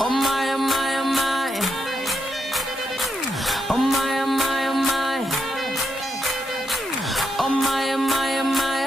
Oh my, oh my, oh my. Oh my, oh my, oh my. Oh my, oh my, oh my.